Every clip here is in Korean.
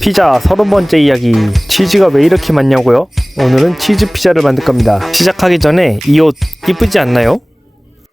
피자 30번째 이야기 치즈가 왜 이렇게 많냐고요? 오늘은 치즈 피자를 만들 겁니다 시작하기 전에 이 옷 이쁘지 않나요?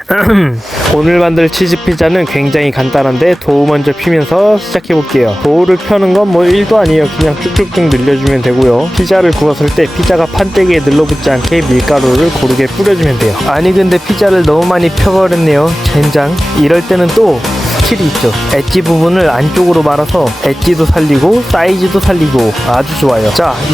오늘 만들 치즈 피자는 굉장히 간단한데 도우 먼저 피면서 시작해 볼게요. 도우를 펴는 건 뭐 1도 아니에요. 그냥 쭉쭉쭉 늘려주면 되고요. 피자를 구웠을 때 피자가 판때기에 늘러붙지 않게 밀가루를 고르게 뿌려주면 돼요. 아니 근데 피자를 너무 많이 펴버렸네요. 젠장. 이럴 때는 또 스킬이 있죠. 엣지 부분을 안쪽으로 말아서 엣지도 살리고 사이즈도 살리고 아주 좋아요. 자, 이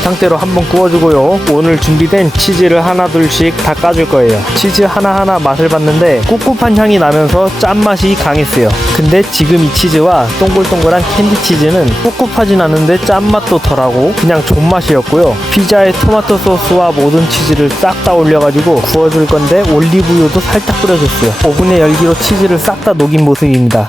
상태로 한번 구워주고요. 오늘 준비된 치즈를 하나 둘씩 다 까줄 거예요. 치즈 하나하나 맛을 봤는데 꿉꿉한 향이 나면서 짠맛이 강했어요. 근데 지금 이 치즈와 동글동글한 캔디 치즈는 꿉꿉하진 않은데 짠맛도 덜하고 그냥 존맛이었고요. 피자에 토마토 소스와 모든 치즈를 싹 다 올려가지고 구워줄 건데 올리브유도 살짝 뿌려줬어요. 오븐의 열기로 치즈를 싹 다 녹인 모습입니다.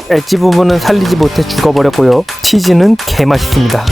엣지 부분은 살리지 못해 죽어버렸고요. 치즈는 개맛있습니다.